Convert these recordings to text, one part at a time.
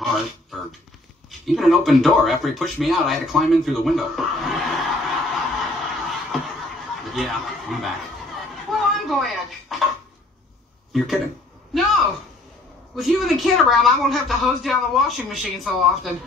heart, or even an open door. After he pushed me out, I had to climb in through the window. Yeah, I'm back. Well, I'm glad. You're kidding. No. With you and the kid around, I won't have to hose down the washing machine so often.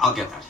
I'll get that.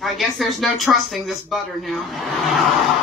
I guess there's no trusting this butter now.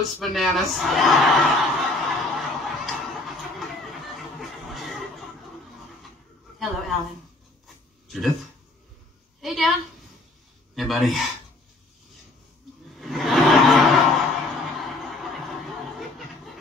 Or bananas. Hello, Alan. Judith? Hey, Dad. Hey, buddy.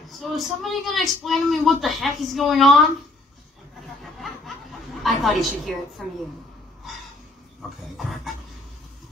So is somebody gonna explain to me what the heck is going on? I thought he should hear it from you. Okay.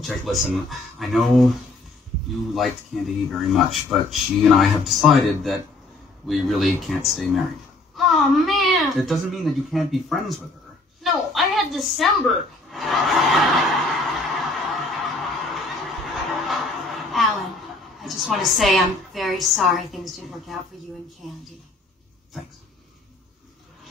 Jake, listen, I know you liked Candy very much, but she and I have decided that we really can't stay married. Oh man. It doesn't mean that you can't be friends with her. No, I had December. Alan, I just want to say I'm very sorry things didn't work out for you and Candy. Thanks.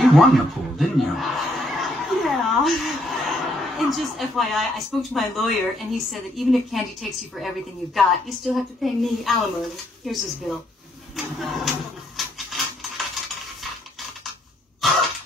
You won the pool, didn't you? Yeah. And just FYI, I spoke to my lawyer, and he said that even if Candy takes you for everything you've got, you still have to pay me alimony. Here's his bill.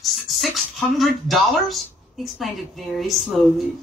Six hundred dollars? He explained it very slowly.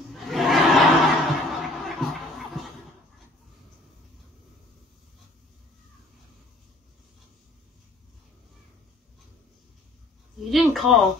You didn't call.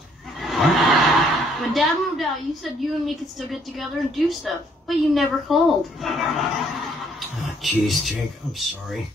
When Dad moved out, you said you and me could still get together and do stuff, but you never called. Ah, Jeez, Jake, I'm sorry.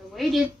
I waited.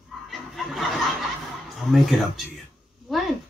I'll make it up to you. When?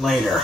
Later.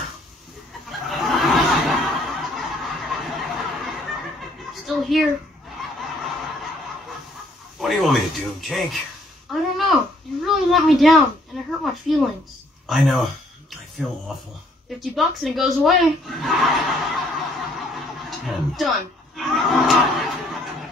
Still here. What do you want me to do, Jake? I don't know. You really let me down, and it hurt my feelings. I know. I feel awful. Fifty bucks and it goes away. Ten. Done.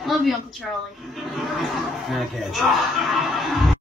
Love you, Uncle Charlie. Back at you.